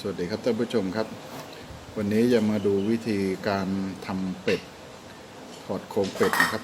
สวัสดีครับท่านผู้ชมครับ วันนี้จะมาดูวิธีการทำเป็ดถอดโครงเป็ดนะครับ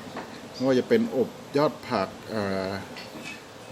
ไม่ว่าจะเป็นอบยอดผักอ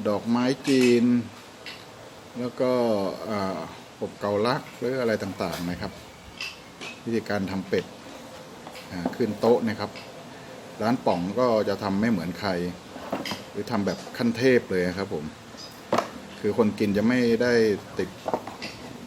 ดอกไม้จีน แล้วก็อบเกาลักหรืออะไรต่างๆนะครับ วิธีการทำเป็ดขึ้นโต๊ะนะครับ ร้านป๋องก็จะทำไม่เหมือนใคร หรือทำแบบขั้นเทพเลยครับผม คือคนกินจะไม่ได้ติด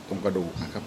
ตรงกระดูกนะครับ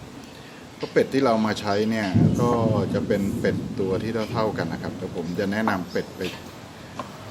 เพราะเป็ดที่เรามาใช้เนี่ยก็จะเป็นเป็ดตัวที่เท่าๆกันนะครับแต่ผมจะแนะนำเป็ดไป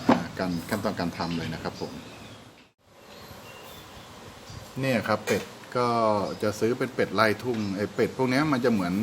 อ่ากันขั้นตอนการทำเลยนะครับผมเนี่ยครับเป็ดก็จะซื้อเป็นเป็ดไล่ทุ่งไอ้เป็ดพวกนี้มันจะเหมือน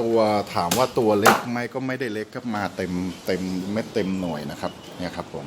ตัวถามว่าตัวเล็กไหมก็ไม่ได้เล็กครับมาเต็มเต็มเม็ดเต็มหน่วยนะครับ เนี่ยครับผม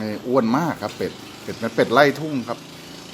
นี่อ้วนมากครับ เป็ดเป็ดเป็นเป็ดไล่ทุ่งครับ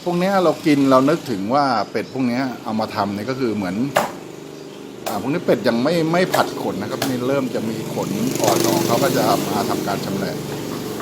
พวกนี้เรากินเรานึกถึงว่าเป็ดพวกนี้เอามาทำเนี่ยก็คือเหมือนอ่าพวกนี้เป็ดยังไม่ไม่ผัดขนนะครับนี่เริ่มจะมีขนอ่อนออกเขาก็จะมาทำการชำแหละ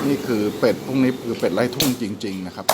นี่คือเป็ดพวกนี้คือเป็ดไล่ทุ่งจริง ๆ นะครับ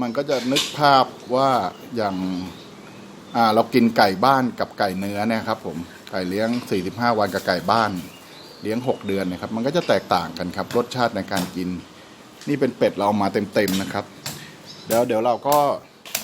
มันก็จะนึกภาพว่าอย่างอ่าเรากินไก่บ้านกับไก่เนื้อเนี่ยครับผมไก่เลี้ยง 45 วันกับไก่บ้านเลี้ยง 6 เดือนนะครับ มันก็จะแตกต่างกันครับ รสชาติในการกิน นี่เป็นเป็ดเราเอามาเต็มๆนะครับเดี๋ยวเดี๋ยวเราก็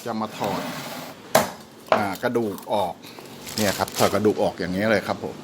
จะมาถอดอกระดูกออกเนี่ยครับถอดกระดูกออกอย่างนี้เลยครับผม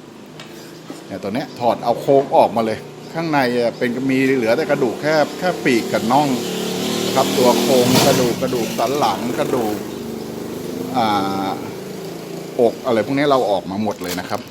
เนี่ยตัวเนี้ยถอดเอาโครงออกมาเลย ข้างในเป็นมีเหลือแต่กระดูกแค่แค่ปีกกับน่องครับตัวโครงกระดูกกระดูกสันหลังกระดูกอ่าอกอะไรพวกนี้เราออกมาหมดเลยนะครับ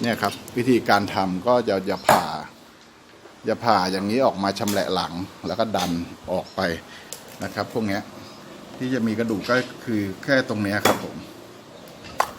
เนี่ยครับ วิธีการทำก็จะจะผ่า จะผ่าอย่างนี้ออกมาชำแหละหลังแล้วก็ดันออกไปนะครับ พวกนี้ที่จะมีกระดูกก็คือแค่ตรงนี้ครับผม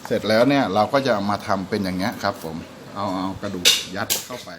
เสร็จแล้วเนี่ยเราก็จะมาทำเป็นอย่างเงี้ยครับ ผมเอาเอากระดูกยัดเข้าไป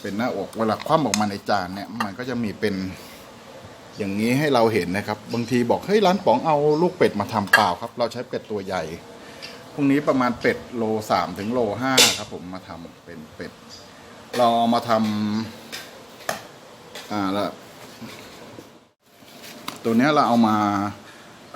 เป็นหน้าอกเวลาคว่ำออกมาในจานเนี่ย มันก็จะมีเป็นอย่างนี้ให้เราเห็นนะครับ บางทีบอกเฮ้ยร้านป๋องเอาลูกเป็ดมาทำเปล่าครับ เราใช้เป็ดตัวใหญ่พรุ่งนี้ประมาณเป็ดโลสามถึงโลห้าครับ ผมมาทำเป็นเป็ด เราเอามาทำอ่าล้วตัวนี้เราเอามา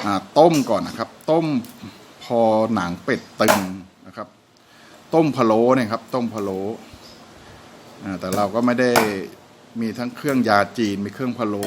อ่าต้มก่อนนะครับ ต้มพอหนังเป็ดตึงนะครับ ต้มพะโล้เนี่ยครับ ต้มพะโล้อ่าแต่เราก็ไม่ได้มีทั้งเครื่องยาจีนมีเครื่องพะโล้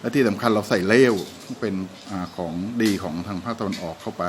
และที่สำคัญเราใส่เล้วเป็นอาของดีของทางภาคตะวันออกเข้าไป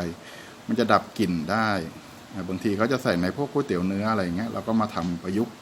มันจะดับกลิ่นได้อ่าบางทีเขาจะใส่ในพวกก๋วยเตี๋ยวเนื้ออะไรอย่างเงี้ยเราก็มาทำประยุกต์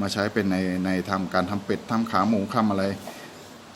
มาใช้เป็นในในทำการทำเป็ดทำขาหมูทำอะไร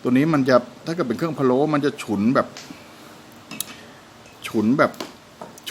ตัวนี้มันจะถ้าเกิดเป็นเครื่องพะโล้มันจะฉุนแบบ ฉุนแบบ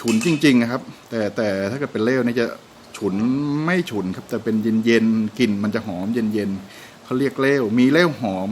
ฉุนจริง ๆ นะครับ แต่แต่ถ้าเกิดเป็นเล้วนี่จะฉุนไม่ฉุนครับ แต่เป็นเย็นๆกลิ่นมันจะหอมเย็นๆเขาเรียกเล้วมีเล้วหอม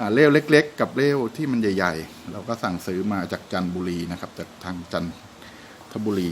อ่าเล้วเล็ก ๆ กับเล้วที่มันใหญ่ ๆ เราก็สั่งซื้อมาจากจันทบุรีนะครับ จากทางจันทบุรี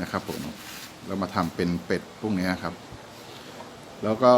นะครับผมเรามาทำเป็นเป็ดพวกนี้ครับ แล้วก็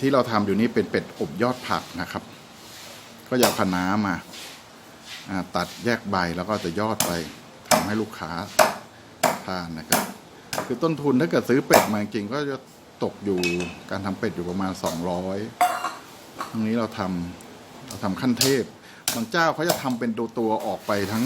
ที่เราทำอยู่นี้เป็นเป็ดอบยอดผักนะครับ ก็จะเอาคะน้ามาาตัดแยกใบแล้วก็จะยอดไปทำให้ลูกค้าทานนะครับ คือต้นทุนถ้าเกิดซื้อเป็ดมาจริงก็จะตกอยู่การทำเป็ดอยู่ประมาณ 200ทั้งนี้เราทำเราทำขั้นเทพบางเจ้าเขาจะทำเป็นตัวตัวออกไปทั้ง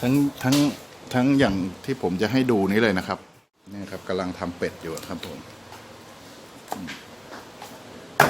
ทั้งทั้งทั้งอย่างที่ผมจะให้ดูนี้เลยนะครับนี่ครับกำลังทำเป็ดอยู่ครับผม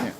เนี่ย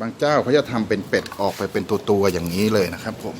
บางเจ้าเขาจะทำเป็นเป็ดออกไปเป็นตัวตัวๆอย่างนี้เลยนะครับ ผม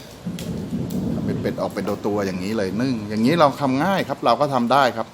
ทำเป็นเป็ดออกเป็นตัวตัวอย่างนี้เลยนึ่ง อย่างนี้เราทำง่ายครับ เราก็ทำได้ครับ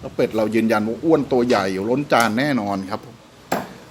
แล้วเป็ดเรายืนยันว่าอ้วนตัวใหญ่อยู่ล้นจานแน่นอนครับ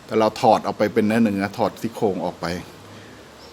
แต่เราถอดออกไปเป็นเนื้อเนื้อถอดซี่โครงออกไป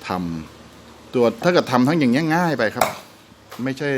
ทำตัวถ้าเกิดทำทั้งอย่างนี้ง่ายไปครับ ไม่ใช่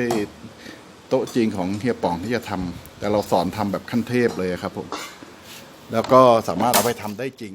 โต๊ะจริงของเฮียป่องที่จะทำแต่เราสอนทำแบบขั้นเทพเลยครับผม แล้วก็สามารถเอาไปทำได้จริง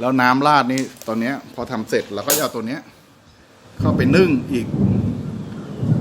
แล้วน้ำราดนี่ตอนนี้พอทำเสร็จเราก็จะเอาตัวเนี้ยเข้าไปนึ่งอีก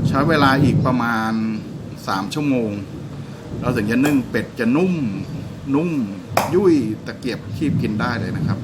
ใช้เวลาอีกประมาณสามชั่วโมง เราถึงจะนึ่งเป็ดจะนุ่ม นุ่ม ยุ่ยตะเกียบคีบกินได้เลยนะครับ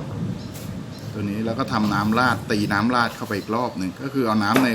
ตัวนี้แล้วก็ทำน้ำราดตีน้ำราดเข้าไปอีกรอบหนึ่งก็คือเอาน้ำใน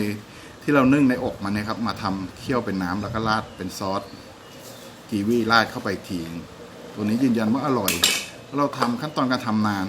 ที่เรานึ่งในอกมันนี่ยครับ มาทำเคี่ยวเป็นน้ำแล้วก็ราดเป็นซอสกีวีราดเข้าไปทีหนึ่ง ตัวนี้ยืนยันว่าอร่อย เราทำขั้นตอนการทำนาน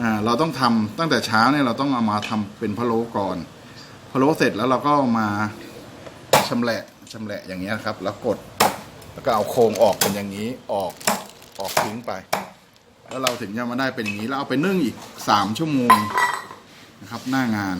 อ่าเราต้องทำตั้งแต่เช้าเนี่ยเราต้องเอามาทำเป็นพะโล้ก่อนพะโล้เสร็จแล้วเราก็มาชำแหละชำแหละอย่างเงี้ยครับ แล้วกดแล้วก็เอาโครงออกเป็นอย่างนี้ออกออกทิ้งไป แล้วเราถึงจะมาได้เป็นอย่างนี้แล้วเอาไปนึ่งอีกสามชั่วโมงนะครับ หน้างาน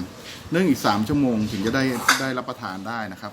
นึ่งอีกสามชั่วโมงถึงจะได้ได้รับประทานได้นะครับ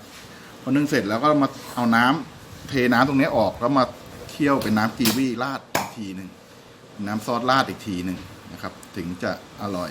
พอนึ่งเสร็จแล้วก็มาเอาน้ำเทน้ำตรงนี้ออกแล้วมา เคี่ยวเป็นน้ำกีวีราดอีกทีหนึ่งน้ำซอสราดอีกทีหนึ่งนะครับ ถึงจะอร่อย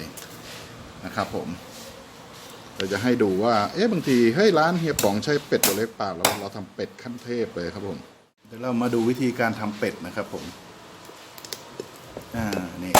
นะครับ ผมเราจะให้ดูว่า เอ๊ะบางทีเฮ้ยร้านเฮียป๋องใช้เป็ดตัวเล็กปล่าเราเราทำเป็ดขั้นเทพเลยครับผมเดี๋ยวเรามาดูวิธีการทำเป็ดนะครับ ผม อ่านี่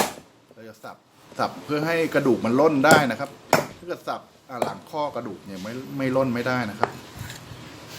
เราจะสับสับเพื่อให้กระดูกมันล่นได้นะครับถ้าเกิดสับหลังข้อกระดูกเนี่ยไม่ไม่ล่นไม่ได้นะครับ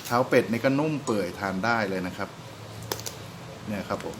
เท้าเป็ดนี่ก็นุ่มเปื่อยทานได้เลยนะครับ เนี่ยครับผม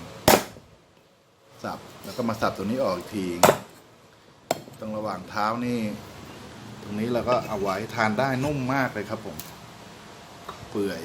สับแล้วก็มาสับตัวนี้ออกอีกทีตรงระหว่างเท้านี่ ตรงนี้เราก็เอาไว้ทานได้นุ่มมากเลยครับผม เปื่อย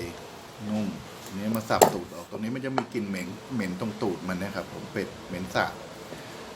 นุ่มทีนี้มาสับตูดออกตรงนี้มันจะมีกลิ่นเหม็นเหม็นตรงตูดมันนะครับ ผมเป็ดเหม็นสาบ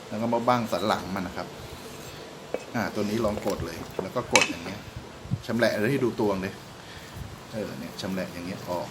แล้วก็มาบ้างสันหลังมันนะครับ อ่า ตัวนี้ลองกดเลย แล้วก็กดอย่างเงี้ยชำแหละเลยให้ดูตวงเลยเออเนี่ยชำแหละอย่างเงี้ยออก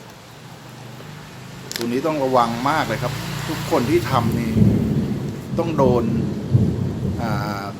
ตัวนี้ต้องระวังมากเลยครับ ทุกคนที่ทำนี่ต้องโดน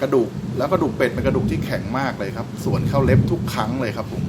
กระดูกแล้วกระดูกเป็ดเป็นกระดูกที่แข็งมากเลยครับ ส่วนเข้าเล็บทุกครั้งเลยครับผม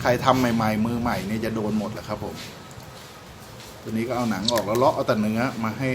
ใครทำใหม่ๆ มือใหม่เนี่ยจะโดนหมดแหละครับผม ตัวนี้ก็เอาหนังออกแล้วเลาะเอาแต่เนื้อมาให้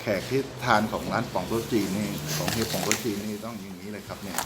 แขกที่ทานของร้านป่องโต๊ะจีนนี่ของเฮียป่องโต๊ะจีนนี่ต้องอย่างนี้เลยครับเนี่ย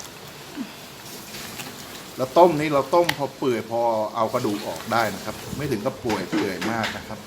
แล้วต้มนี่เราต้มพอเปื่อยพอเอากระดูกออกได้นะครับ ไม่ถึงกับป่วยเปื่อยมากนะครับ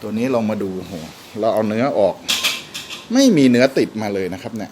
ตัวนี้ลองมาดูโหเราเอาเนื้อออก ไม่มีเนื้อติดมาเลยนะครับ เนี่ย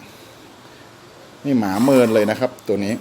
นี่หมาเมินเลยนะครับ ตัวนี้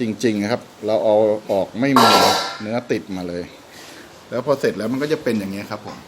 จริงๆนะครับ เราเอาออกไม่มีเนื้อติดมาเลย แล้วพอเสร็จแล้วมันก็จะเป็นอย่างนี้ครับผม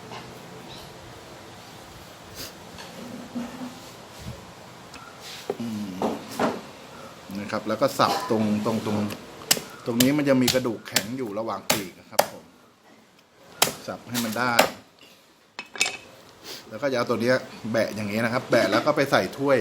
อืม นะครับ แล้วก็สับตรงตรงตรง ตรงนี้มันจะมีกระดูกแข็งอยู่ระหว่างปีกนะครับผม สับให้มันได้ แล้วก็จะเอาตัวนี้แบะอย่างนี้นะครับ แบะแล้วก็ไปใส่ถ้วย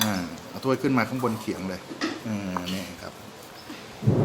อ่าเอาถ้วยขึ้นมาข้างบนเขียงเลยอ่าเนี่ยครับ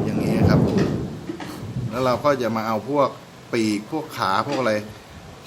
อย่างนี้ครับผมแล้วเราก็จะมาเอาพวกปีกพวกขาพวกอะไร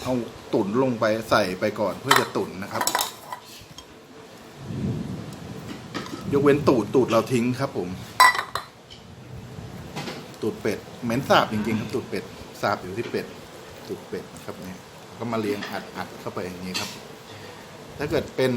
เอาตุ๋นลงไปใส่ไปก่อนเพื่อจะตุ๋นนะครับ ยกเว้นตูดตูดเราทิ้งครับ ผม ตูดเป็ดเหม็นสาบจริงๆ ครับตูดเป็ดสาบอยู่ที่เป็ดตูดเป็ดนะครับเนี่ยก็มาเรียงอัดอัดเข้าไปอย่างนี้ครับ ถ้าเกิดเป็น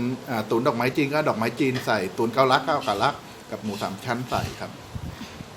ตุ๋นดอกไม้จีนก็ดอกไม้จีนใส่ตุ๋นเกาลัดเอาเกาลัดกับหมูสามชั้นใส่ครับ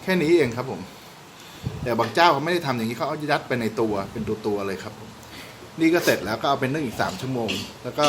แค่นี้เองครับผม แต่บางเจ้าเขาไม่ได้ทำอย่างนี้เขาเอายัดไปในตัวเป็นตัวตัวเลยครับผม นี่ก็เสร็จแล้วก็เอาไปนึ่งอีกสามชั่วโมง แล้วก็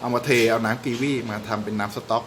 เอามาเทเอาน้ำกีวีมาทำเป็นน้ำสต๊อก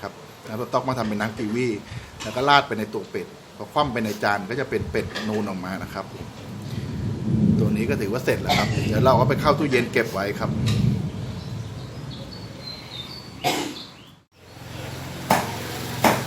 ครับน้ำสต๊อกมาทำเป็นน้ำกีวีแล้วก็ราดไปในตัวเป็ดพอคว่ำไปในจานก็จะเป็นเป็ดนูนออกมานะครับ ตัวนี้ก็ถือว่าเสร็จแล้วครับ เดี๋ยวเราเอาไปเข้าตู้เย็นเก็บไว้ครับ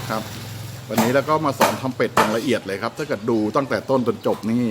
ครับ วันนี้แล้วก็มาสอนทำเป็ดอย่างละเอียดเลยครับ ถ้าเกิดดูตั้งแต่ต้นจนจบนี่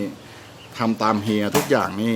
ทำตามเฮียทุกอย่างนี่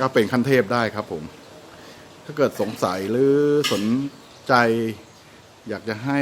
ก็เป็นขั้นเทพได้ครับผม ถ้าเกิดสงสัยหรือสนใจ อยากจะให้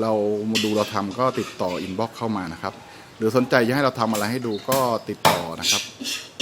เรามาดูเราทำก็ติดต่ออินบ็อกเข้ามานะครับ หรือสนใจจะให้เราทำอะไรให้ดูก็ติดต่อนะครับ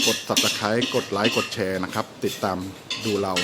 กด subscribe กดไลค์กดแชร์นะครับ ติดตามดูเรา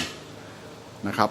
นะครับ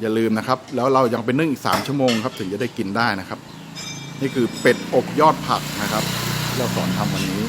อย่าลืมนะครับ แล้วเรายังเป็นนึ่งอีก 3 ชั่วโมงครับถึงจะได้กินได้นะครับ นี่คือเป็ดอบยอดผักนะครับที่เราสอนทำวันนี้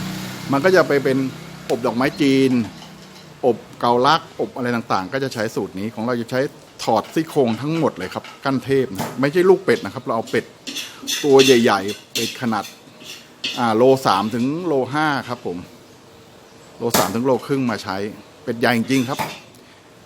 มันก็จะไปเป็นอบดอกไม้จีน อบเกาลักอบอะไรต่างๆ ก็จะใช้สูตรนี้ของเราจะใช้ถอดซี่โครงทั้งหมดเลยครับ กั้นเทพนะไม่ใช่ลูกเป็ดนะครับ เราเอาเป็ดตัวใหญ่ ๆ เป็ดขนาดอ่าโลสามถึงโลห้าครับ ผม โลสามถึงโลครึ่งมาใช้ เป็ดใหญ่จริงครับ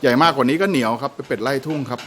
ใหญ่มากกว่านี้ก็เหนียวครับเป็นเป็ดไล่ทุ่งครับ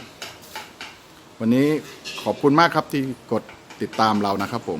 วันนี้ขอบคุณมากครับที่กดติดตามเรานะครับ ผม